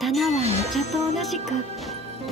刀はお茶と同じく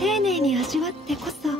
丁寧に味わってこそ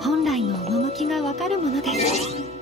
本来の趣がわかるものです。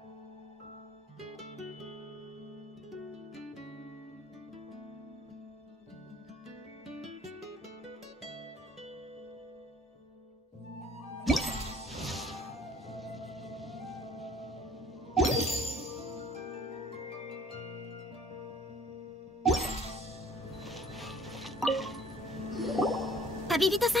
旅人さん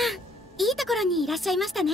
いいところにいらっしゃいましたね。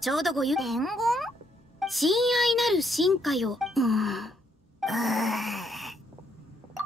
ちょうどごゆ伝言？親愛なる進化よ。うん。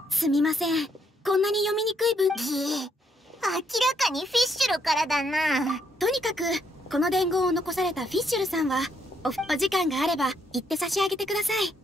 すみません。こんなに読みにくい文。明らかにフィッシュルからだな。とにかくこの伝言を残されたフィッシュルさんはおお時間があれば言って差し上げてください。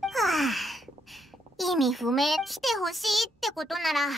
はあ。意味不明来てほしいってことなら。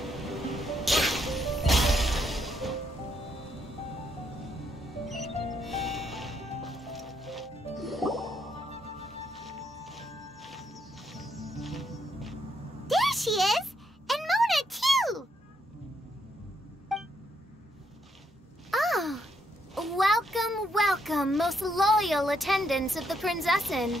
Most loyal attendants of the Prinzessin.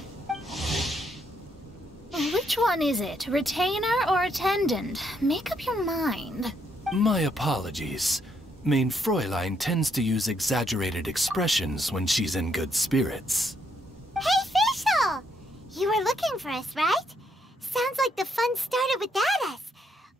Which one is it? Retainer or attendant? Make up your mind. My apologies. Mein Fräulein tends to use exaggerated expressions when she's in good spirits. Hey, Fischl! You were looking for us, right? Sounds like the fun started without us.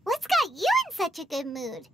What's got you in such a good mood?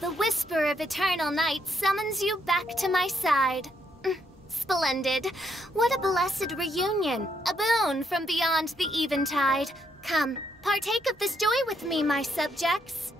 The whisper of eternal night summons you back to my side. Mm, splendid. What a blessed reunion. A boon from beyond the eventide. Come, partake of this joy with me, my subjects.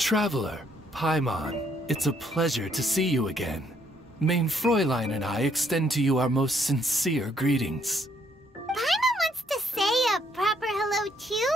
Traveler, Paimon, it's a pleasure to see you again. Mein Fräulein and I extend to you our most sincere greetings. Paimon wants to say a proper hello too,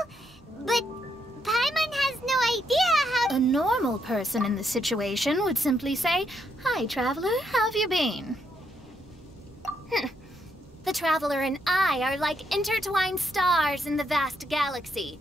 but normal person in this situation would simply say, Hi, traveler, how have you been? Hmm. The Traveler and I are like intertwined stars in the vast galaxy.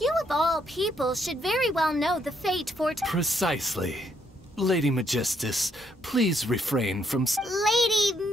You of all people should very well know the fate for- Precisely. Lady Megistus, please refrain from Lady...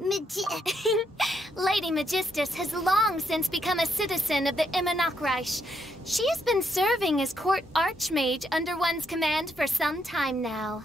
M Lady Megistus has long since become a citizen of the Immernachtreich. She has been serving as court archmage under one's command for some time now.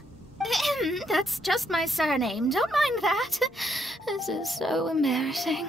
That's just my surname. Don't mind that. This is so embarrassing.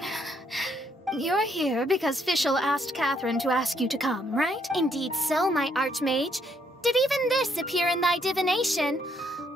You're here because Fischl asked Katheryne to ask you to come, right? Indeed so, my archmage. Did even this appear in thy divination?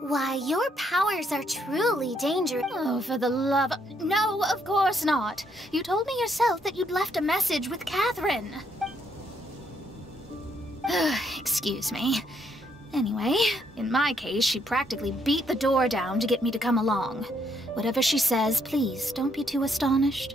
Why, your powers are truly dangerous. Oh, for the love of... No, of course not. You told me yourself that you'd left a message with Katheryne. Excuse me. Anyway, in my case, she practically beat the door down to get me to come along. Whatever she says, please don't be too astonished.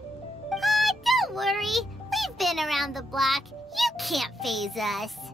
Ah, don't worry. We've been around the block. You can't phase us.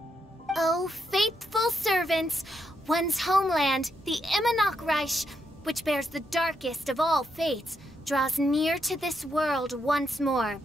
Oh, faithful servants, one's homeland, the Immernachtreich, which bears the darkest of all fates, draws near to this world once more.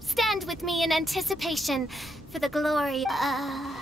Stand with me in anticipation for the glory. Uh.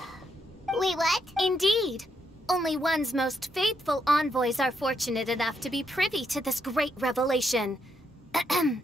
Wait, what? Indeed. Only one's most faithful envoys are fortunate enough to be privy to this great revelation. the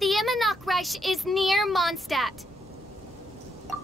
Immernachtreich is near Mondstadt.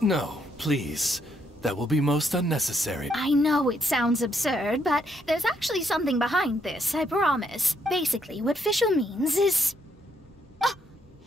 No, please. That will be most unnecessary. I know it sounds absurd, but there's actually something behind this, I promise. Basically, what Fischl means is... Oh,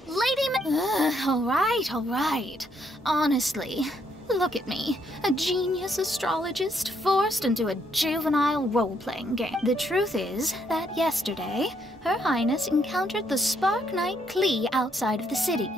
Lady Ma- all right, all right. Honestly, look at me. A genius astrologist forced into a juvenile role-playing game. The truth is that yesterday, Her Highness encountered the Spark Knight Klee outside of the city.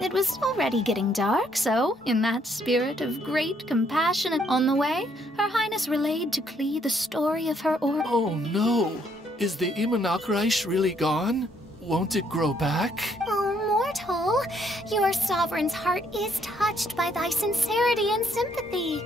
It was already getting dark, so, in that spirit of great compassion on the way, Her Highness relayed to Klee the story of her or- Oh no! Is the Immernacht really gone? Won't it grow back? Oh, mortal, your sovereign's heart is touched by thy sincerity and sympathy.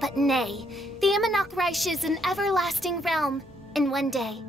But nay, the Immernacht is an everlasting realm, in one day.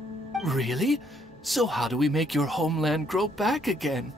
Really? So how do we make your homeland grow back again?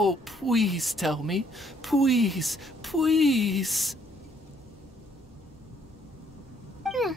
Oh, please tell me. Please, please. Hmm.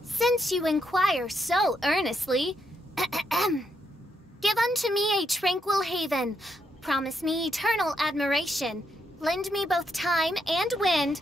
Since you inquire so earnestly, give unto me a tranquil haven. Promise me eternal admiration. Lend me both time and wind,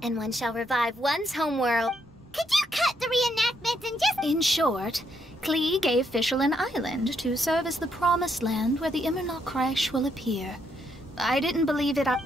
and one shall revive one's homeworld. Could you cut the reenactment and just. In short, Klee gave Fischl an island to serve as the promised land where the Immernachtreich will appear. I didn't believe it. I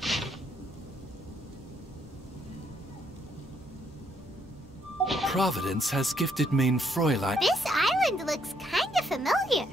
Providence has gifted Mein Fräulein. This island looks kinda familiar.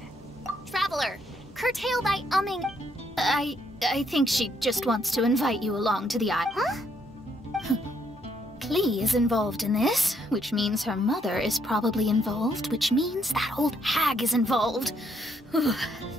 Traveler, curtail thy umming. I I think she just wants to invite you along to the island. Huh? Klee is involved in this, which means her mother is probably involved, which means that old hag is involved.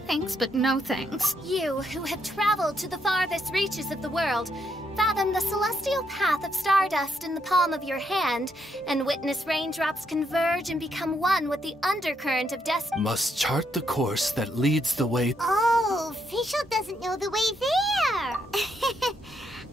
thanks, but no thanks. You, who have traveled to the farthest reaches of the world, fathom the celestial path of stardust in the palm of your hand, and witness raindrops converge and become one with the undercurrent of destiny. Must chart the course that leads the way. Oh, Fischl doesn't know the way there.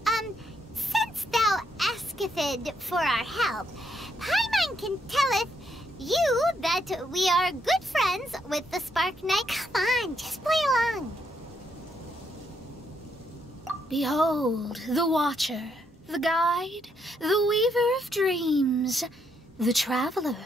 um, since thou asketh for our help, Paimon can telleth you that we are good friends with the Spark Knight. Come on, just play along. Behold, the Watcher, the Guide, the Weaver of Dreams, the Traveler.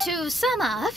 To sum up,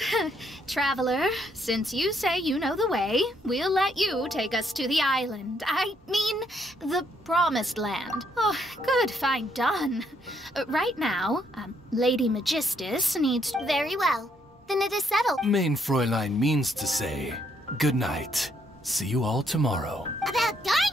Traveler, since you say you know the way, we'll let you take us to the island. I mean, the Promised Land. Oh, good, fine, done. Uh, right now, um, Lady Magistus needs. Very well. Then it is settled. Mein Fräulein means to say, good night. See you all tomorrow. About darn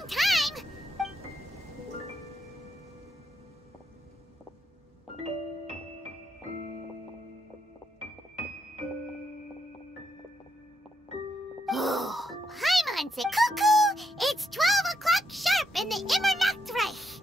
Paimon said, Cuckoo! It's 12 o'clock sharp in the Immernachtreich!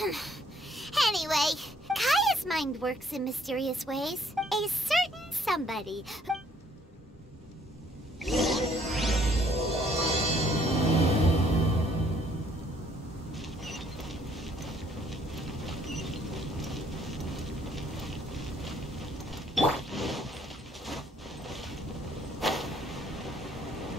anyway, Kaeya's mind works in mysterious ways. A certain somebody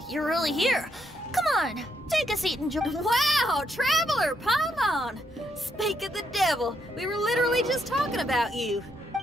You're really here. Come on, take a seat and join. Wow, Traveler, Paimon! Speak of the devil, we were literally just talking about you.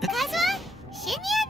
Kazuha? Xinyan?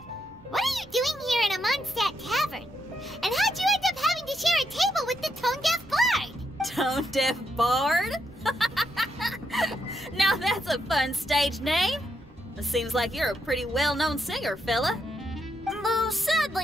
What are you doing here in a Mondstadt tavern? And how'd you end up having to share a table with the tone deaf bard? Tone Deaf Bard? now that's a fun stage name. It seems like you're a pretty well known singer, fella.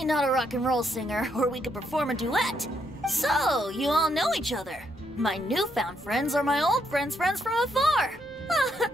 Not a rock and roll singer, or we could perform a duet. So, you all know each other. My newfound friends are my old friends' friends from afar.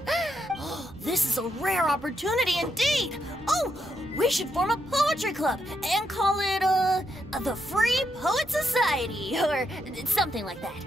oh, this is a rare opportunity indeed. Oh, we should form a poetry club and call it, uh, the Free Poet Society, or something like that.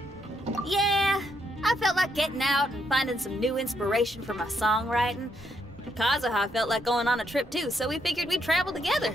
Yeah, I felt like getting out and finding some new inspiration for my songwriting. Kazuha felt like going on a trip too, so we figured we'd travel together.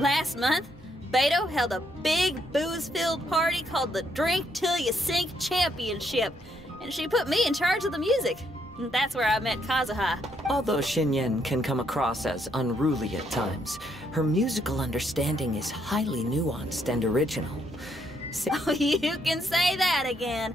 Last month, Beidou held a big booze-filled party called the Drink Till You Sink Championship, and she put me in charge of the music. And That's where I met Kazuha. Although Xinyan can come across as unruly at times, her musical understanding is highly nuanced and original. Si- Oh, you can say that again.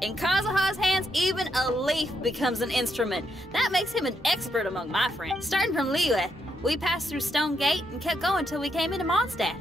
In Kazuha's hands, even a leaf becomes an instrument. That makes him an expert among my friends. Starting from Liyue, we passed through Stone Gate and kept going till we came into Mondstadt.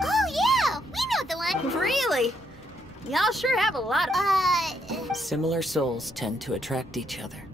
Oh, yeah, we know the one. Really? Y'all sure have a lot of. Uh, Similar souls tend to attract each other.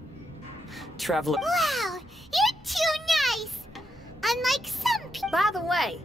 Traveler. wow, you're too nice. Unlike some people. By the way,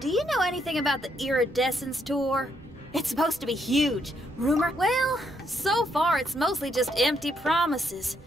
do you know anything about the Iridescence tour? It's supposed to be huge. Rumor? Well, so far it's mostly just empty promises.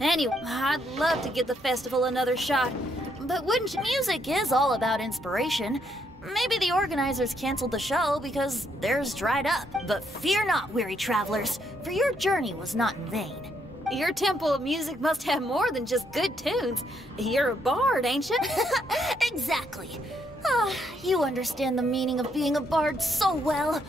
Anyway, I'd love to give the festival another shot. But wouldn't you? Music is all about inspiration. Maybe the organizers canceled the show because theirs dried up. But fear not, weary travelers, for your journey was not in vain. Your temple of music must have more than just good tunes. You're a bard, ain't you? exactly. Ah, you understand the meaning of being a bard so well.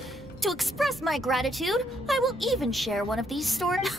To express my gratitude, I will even share one of these stories.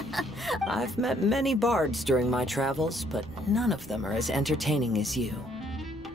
I've met many bards during my travels, but none of them are as entertaining as you.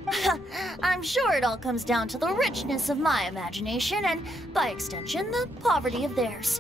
I'm sure it all comes down to the richness of my imagination and, by extension, the poverty of theirs.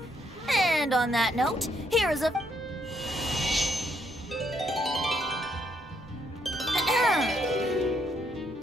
And on that note, here is a.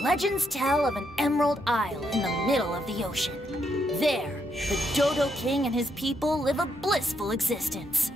Legends tell of an emerald isle in the middle of the ocean. There, the Dodo King and his people live a blissful existence.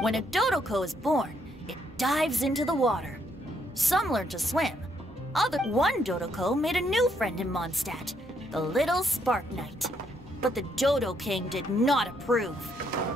When a Dodoco is born, it dives into the water. Some learn to swim. Other one Dodoco made a new friend in Mondstadt, the little Spark Knight. But the Dodo King did not approve.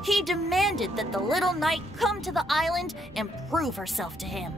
He demanded that the little knight come to the island and prove herself to him.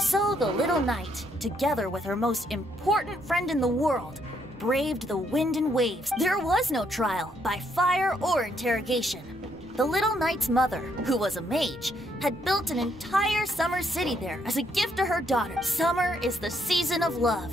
So the little knight, together with her most important friend in the world, braved the wind and waves. There was no trial by fire or interrogation. The little knight's mother, who was a mage, had built an entire summer city there as a gift to her daughter. Summer is the season of love.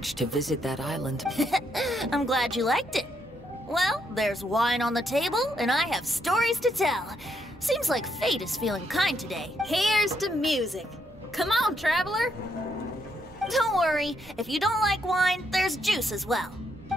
Urge to visit that island. I'm glad you liked it. Well, there's wine on the table, and I have stories to tell. Seems like fate is feeling kind today. Here's to music. Come on, traveler. Don't worry, if you don't like wine, there's juice as well.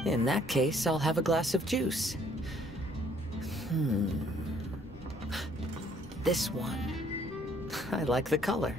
In that case, I'll have a glass of juice. Hmm. This one. I like the color.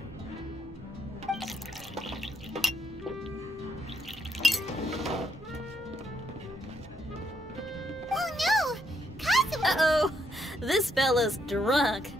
This fella's drunk.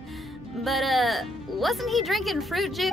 But, uh, wasn't he drinking fruit juice?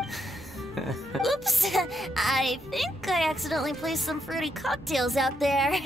Oops, I think I accidentally placed some fruity cocktails out there.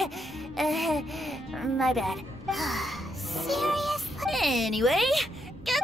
Uh, my bad. Seriously? Anyway,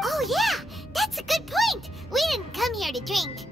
Oh yeah, that's a good point. We didn't come here to drink.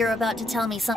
You're about to tell me some.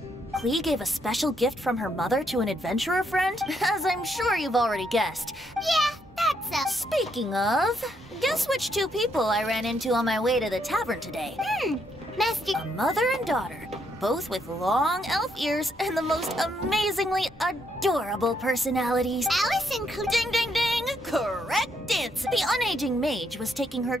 Klee gave a special gift from her mother to an adventurer friend, as I'm sure you've already guessed. Yeah, that's a. Speaking of, guess which two people I ran into on my way to the tavern today? Hmm. Master. A mother and daughter, both with long elf ears and the most amazingly adorable personalities. Alice and Cl- Ding ding ding! Correct The unaging mage was taking her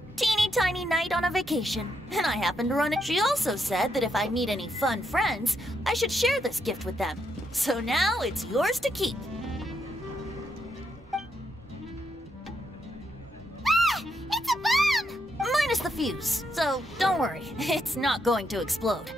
teeny tiny knight on a vacation, and I happened to run it. She also said that if I meet any fun friends, I should share this gift with them. So now it's yours to keep. Ah! It's a bomb! Minus the fuse, so don't worry, it's not going to explode.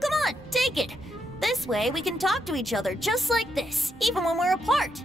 Come on, take it. This way we can talk to each other just like this, even when we're apart.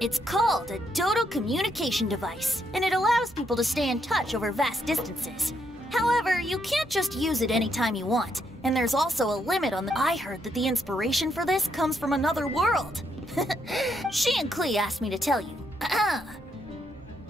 It's called a Dodo communication device, and it allows people to stay in touch over vast distances. However, you can't just use it anytime you want, and there's also a limit on the. I heard that the inspiration for this comes from another world. she and Klee asked me to tell you.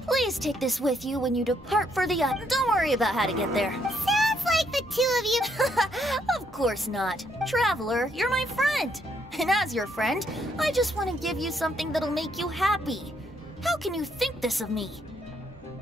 Please take this with you when you depart for the island. Don't worry about how to get there. Sounds like the two of you. of course not. Traveler, you're my friend. And as your friend, I just want to give you something that'll make you happy. How can you think this of me?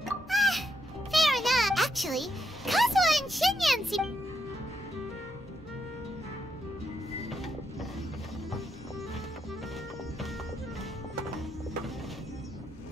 Ah, fair enough. Actually, Kazuha and Xinyan seem.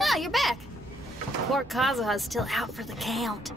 Ah, you're back. Poor Kazuha's still out for the count.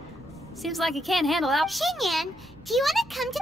Seems like he can't handle out. Xinyan, do you want to come to?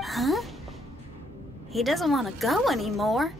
Huh? He doesn't want to go anymore.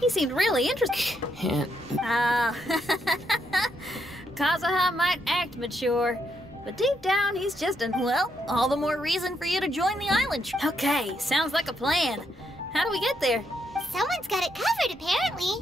He seemed really interested. Can't. Ah, Kazuha might act mature, but deep down he's just an. Well, all the more reason for you to join the island. tr- Okay, sounds like a plan. How do we get there? Someone's got it covered, apparently.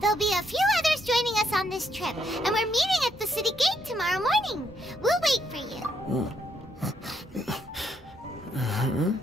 There'll be a few others joining us on this trip, and we're meeting at the city gate tomorrow morning. We'll wait for you.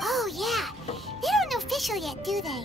Oh, yeah. They don't know official yet, do they?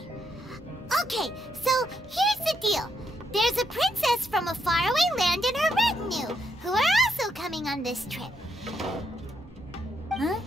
Okay, so here's the deal. There's a princess from a faraway land and her retinue, who are also coming on this trip. Huh?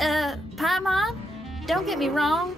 Uh, Paimon, don't get me wrong.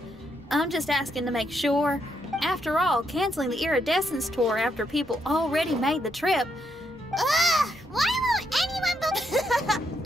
I'm just asking to make sure. After all, canceling the iridescence tour after people already made the trip. Ugh, why won't anyone believe...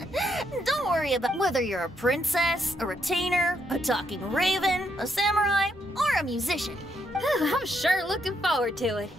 Don't worry about whether you're a princess, a retainer, a talking raven, a samurai, or a musician. I'm sure looking forward to it.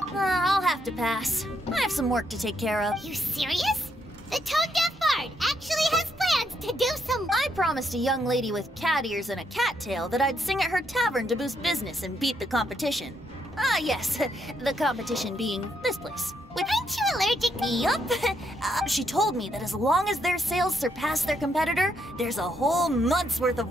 Uh, I'll have to pass. I have some work to take care of. You serious? The Tone Deaf Bard actually has plans to do some... I promised a young lady with cat ears and a cat tail that I'd sing at her tavern to boost business and beat the competition. Ah, yes, the competition being this place. Aren't you allergic? Yup. Uh, she told me that as long as their sales surpass their competitor, there's a whole month's worth of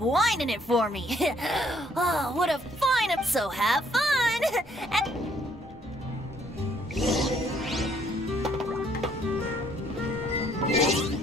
wine in it for me. oh, what a fine... So have fun! and...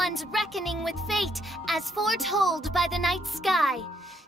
one's reckoning with fate as foretold by the night sky.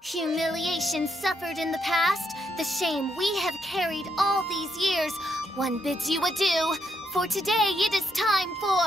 Humiliation suffered in the past, the shame we have carried all these years, one bids you adieu, for today it is time for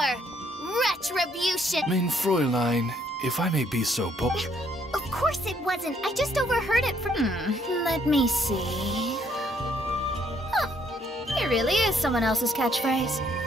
retribution. Mein Fräulein, if I may be so bold. Of course it wasn't. I just overheard it from. Hmm, let me see. Huh. It really is someone else's catchphrase.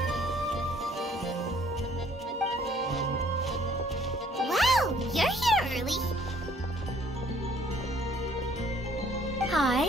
Hi.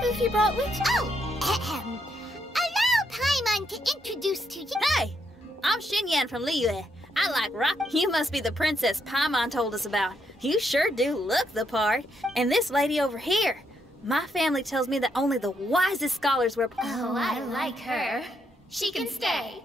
Who've you brought with you? Oh, ahem. Um, allow Paimon to introduce to you. Hey, I'm Xinyan from Liyue. I like rock. You must be the princess Paimon told us about. You sure do look the part. And this lady over here. My family tells me that only the wisest scholars wear. Oh, I like her. She can stay.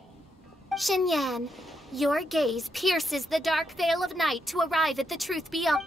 Xinyan, your gaze pierces the dark veil of night to arrive at the truth beyond.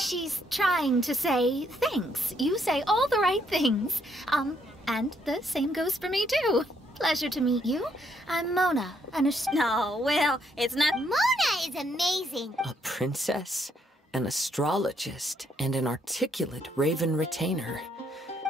She's trying to say thanks. You say all the right things. Um, and the same goes for me too. Pleasure to meet you. I'm Mona, an ast- No, well, it's not. Mona is amazing. A princess, an astrologist, and an articulate raven retainer.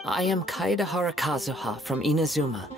I am Kaedehara Kazuha from Inazuma.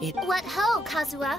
It What ho, Kazuha?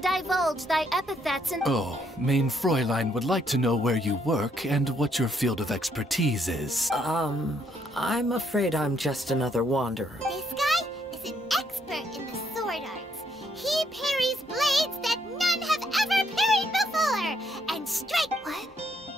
Divulge thy epithets and. Oh, Mein Fräulein would like to know where you work and what your field of expertise is. um I'm afraid I'm just another wanderer. This guy is an expert in the sword arts. He parries blades that none have ever parried before, and strike. What?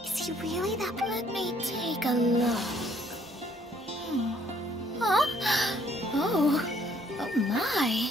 Is he really that? Let me take a look. Hmm. Huh? Oh. Oh my.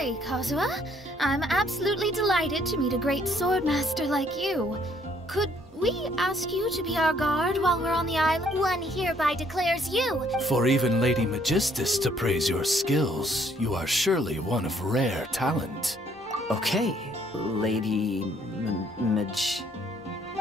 Hi, Kazuha. I'm absolutely delighted to meet a great swordmaster like you. Could we ask you to be our guard while we're on the island? One hereby declares you. For even Lady Megistus to praise your skills, you are surely one of rare talent. Okay, Lady M- Maj.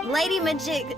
Lady Magic.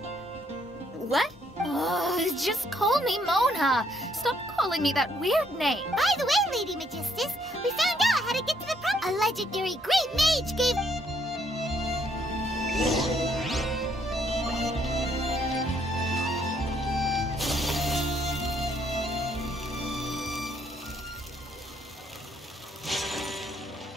What? Oh, just call me Mona. Stop calling me that weird name. By the way, Lady Megistus, we found out how to get to the A legendary great mage gave.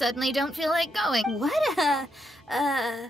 Suddenly don't feel like going. What a. uh.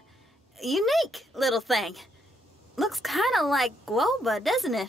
unique little thing. Looks kind of like Guoba, doesn't it?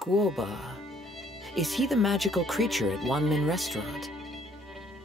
Guoba. Is he the magical creature at Wanmin Restaurant?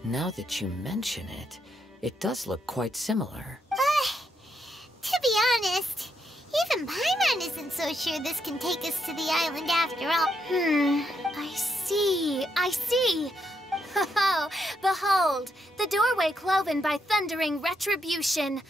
Now that you mention it, it does look quite similar. To be honest, even Paimon isn't so sure this can take us to the island after all. Hmm, I see, I see. Oh, behold, the doorway cloven by thundering retribution.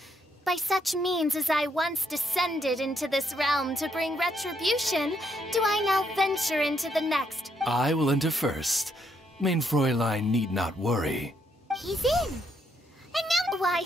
By such means as I once descended into this realm to bring retribution, do I now venture into the next. I will enter first. Mein Fräulein need not worry. He's in. And now, why,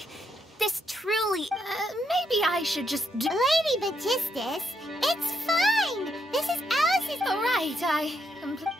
this truly. Uh, maybe I should just do. Lady Megistus, it's fine. This is Alice's. All right, I. compl-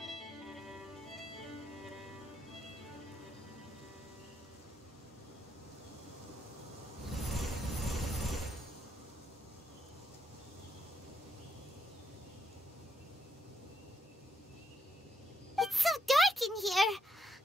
in here.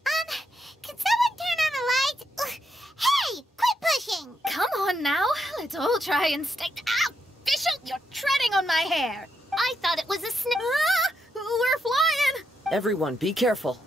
Um, can someone turn on a light? Ugh. Hey, quit pushing. Come on now, let's all try and stay. Ow! Bishop, you're treading on my hair. I thought it was a snake. Ah, we're flying! Everyone, be careful.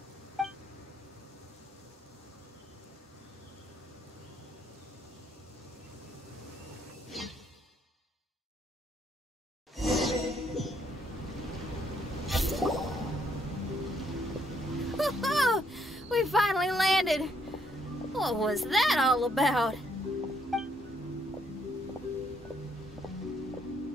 all about?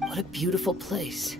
What a beautiful place.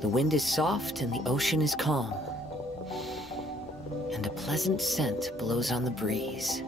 The wind is soft and the ocean is calm. And a pleasant scent blows on the breeze.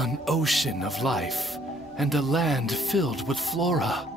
An ocean of life, and a land filled with flora.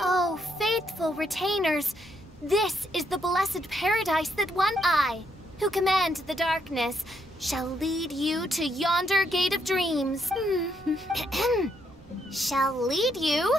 Oh, faithful retainers, this is the blessed paradise that one I, who command the darkness, shall lead you to yonder gate of dreams. shall lead you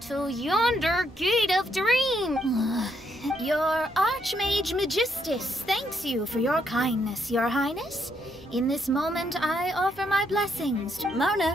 to yonder gate of dreams. Your Archmage Megistus thanks you for your kindness, Your Highness. In this moment, I offer my blessings to. Mona.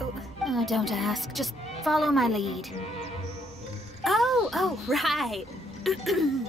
Oh, uh, don't ask, just follow my lead. Oh, oh, right.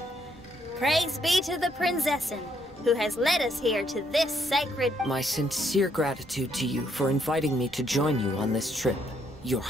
Praise be to the Prinzessin, who has led us here to this sacred. My sincere gratitude to you for inviting me to join you on this trip. Your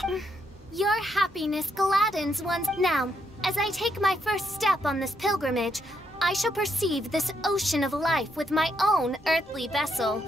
Your happiness gladdens one's. Now, as I take my first step on this pilgrimage, I shall perceive this ocean of life with my own earthly vessel.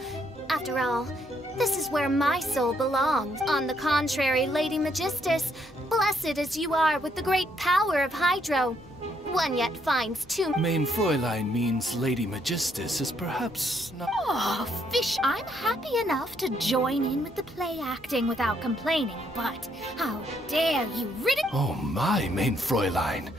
After all, this is where my soul belongs. On the contrary, Lady Megistus, blessed as you are with the great power of Hydro, one yet finds too. Mein Fräulein means Lady Megistus is perhaps not. Oh, fish, I'm happy enough to join in with the play acting without complaining, but how dare you ridicule. Oh my, Mein Fräulein.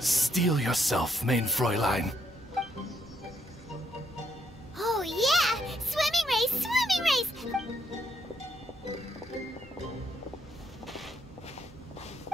Steel yourself, Mein Fräulein. Oh, yeah! Swimming race, swimming race!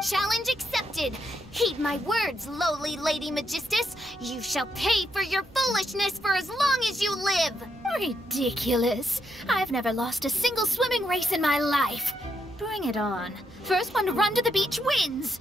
Challenge accepted. Heed my words, lowly Lady Megistus. You shall pay for your foolishness for as long as you live. Ridiculous. I've never lost a single swimming race in my life. Bring it on. First one to run to the beach wins.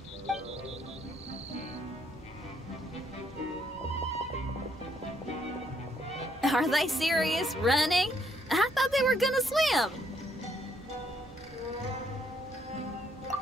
Are they serious? Running? I thought they were gonna swim.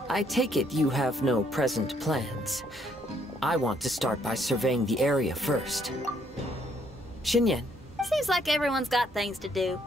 I take it you have no present plans. I want to start by surveying the area first. Xinyan, Seems like everyone's got things to do.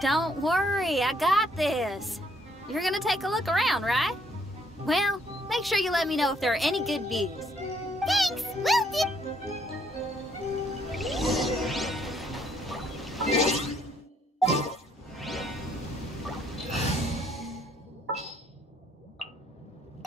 Don't worry, I got this. You're gonna take a look around, right? Well, make sure you let me know if there are any good views. Thanks, will do!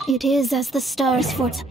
It is as the stars fort.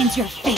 Your fate.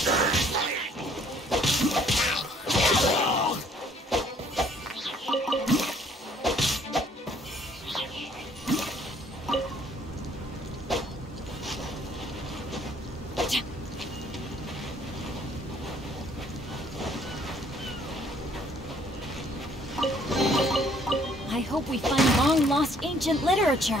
I hope we find long lost ancient literature.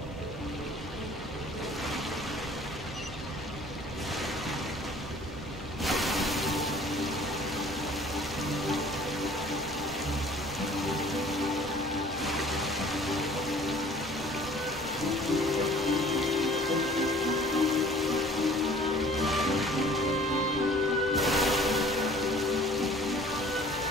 あ!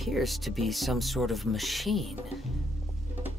Appears to be some sort of machine.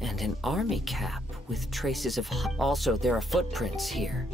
And an army cap with traces of... Also, there are footprints here.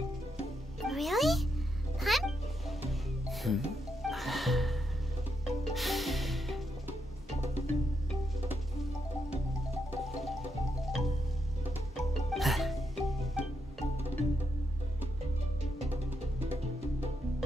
Really? Huh? Hmm?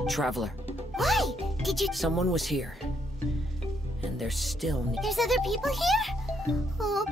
Traveler, Why? Did you... someone was here. Still... ne- There's other people here? Oh.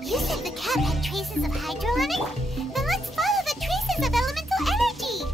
You said the cap had traces of hydro on it? Then let's follow the traces of elemental energy!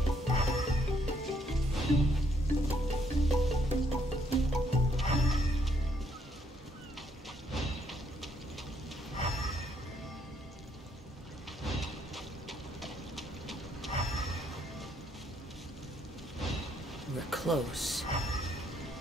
We're close.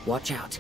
Watch out.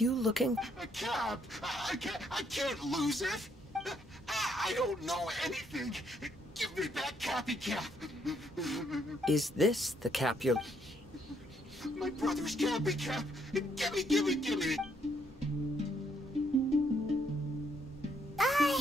You looking... A cap. I I can't. I can't lose it. I, I don't know anything. Give me back Cappy Cap. Is this the cap you're... My brother's Cappy Cap. Gimme, gimme, gimme. Uh,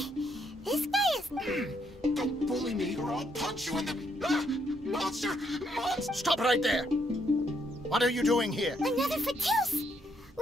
this guy is... Don't bully me or I'll punch you in the... Ah! Monster! Monster! Stop right there! What are you doing here? Another Fatus!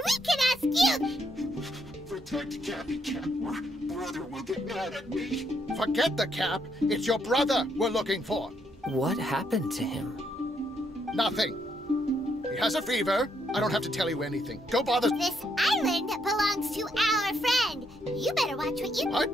We can ask you! Protect Cappy Cap or brother will get mad at me. Forget the cap. It's your brother we're looking for. What happened to him? Nothing. He has a fever. I don't have to tell you anything. Don't bother. This island belongs to our friend. You better watch what you... What?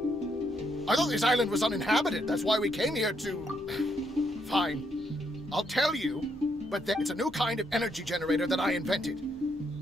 I thought this island was uninhabited. That's why we came here to. Fine. I'll tell you, but th- it's a new kind of energy generator that I invented.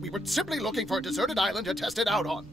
We were simply looking for a deserted island to test it out on.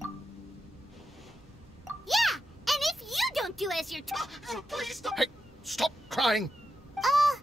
Yeah, and if you don't do as you're told... Please stop. Hey, stop crying. Uh,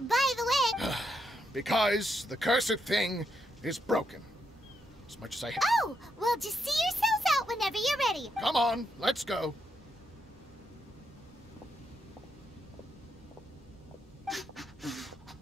by the way... Because the cursed thing is broken. As much as I. Oh, well, just see yourselves out whenever you're ready. Come on, let's go.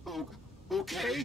Oh, okay.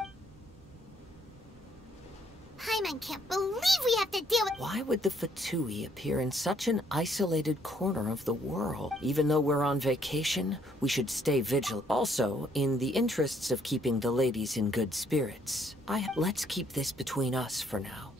Paimon can't believe we have to deal with... Why would the Fatui appear in such an isolated corner of the world? Even though we're on vacation, we should stay vigilant. Also, in the interests of keeping the ladies in good spirits, I let's keep this between us for now.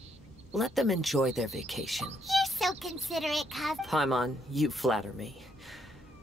Let them enjoy their vacation. You're so considerate, Kaz. Paimon, you flatter me.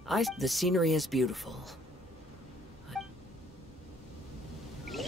I the scenery is beautiful. We're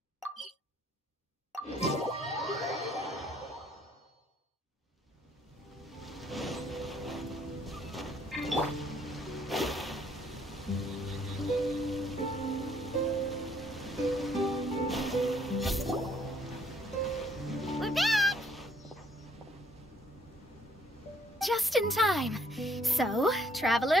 in time. So, traveler,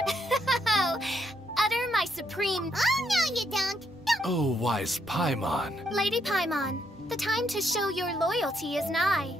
Utter my supreme Oh, no, you don't. Oh, wise Paimon. Lady Paimon. The time to show your loyalty is nigh.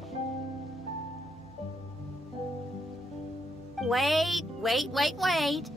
Wait, wait, wait, wait.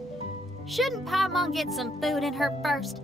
Shouldn't Paimon get some food in her first?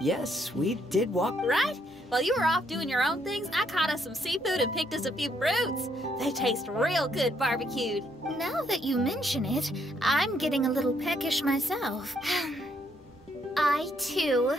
Yes, we did walk. Right? While you were off doing your own things, I caught us some seafood and picked us a few fruits. They taste real good barbecued. now that you mention it, I'm getting a little peckish myself. I, too.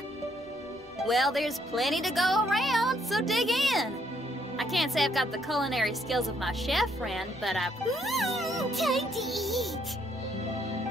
Well, there's plenty to go around, so dig in. I can't say I've got the culinary skills of my chef friend, but I. Mmm, time to eat.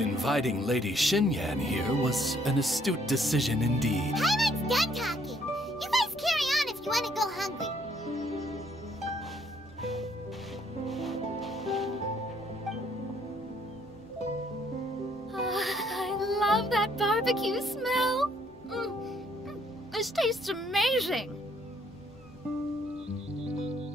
Inviting Lady Xinyan here was an astute decision indeed. Paimon's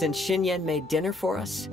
Since Xinyan made dinner for us,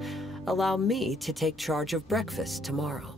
allow me to take charge of breakfast tomorrow.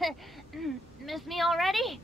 miss me already?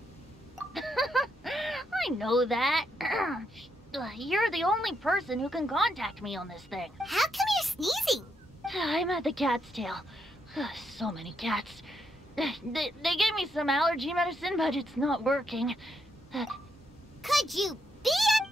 I know that. Uh, you're the only person who can contact me on this thing. How come you're sneezing? I'm at the cat's tail. So many cats. They, they gave me some allergy medicine, but it's not working. Could you be a...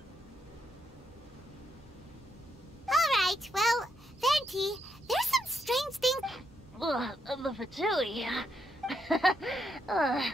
Alright, well, Venti, there's some strange things... Ugh, uh, the Fatui. uh, uh,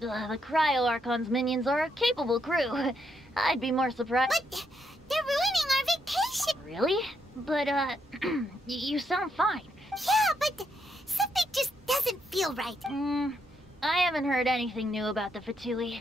the Cryo Archon's minions are a capable crew. I'd be more surprised. But they're ruining our vacation! Really? But, uh, you sound fine. Yeah, but something just doesn't feel right. Mm, I haven't heard anything new about the Fatui.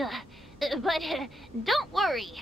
Ugh, But uh, don't worry.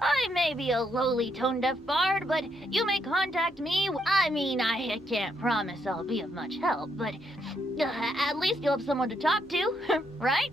I may be a lowly tone deaf bard, but you may contact me. I mean, I can't promise I'll be of much help, but uh, at least you'll have someone to talk to, right?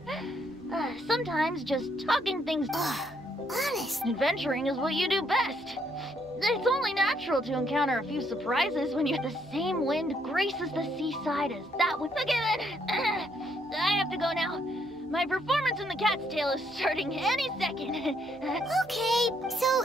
Uh, sometimes just talking things. Honest. Adventuring is what you do best. It's only natural to encounter a few surprises when you're the same wind graces the seaside as that one. Then, I have to go now. My performance in the cat's tail is starting any second. Okay, so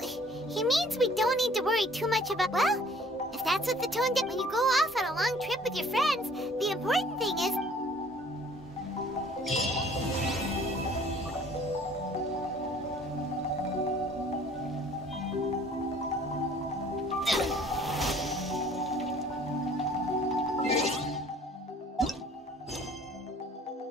he means we don't need to worry too much about... Well, if that's what the tone deaf... When you go off on a long trip with your friends, the important thing is...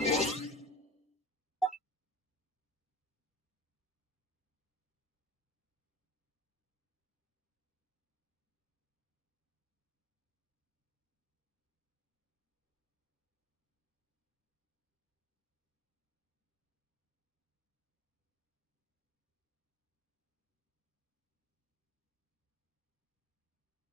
you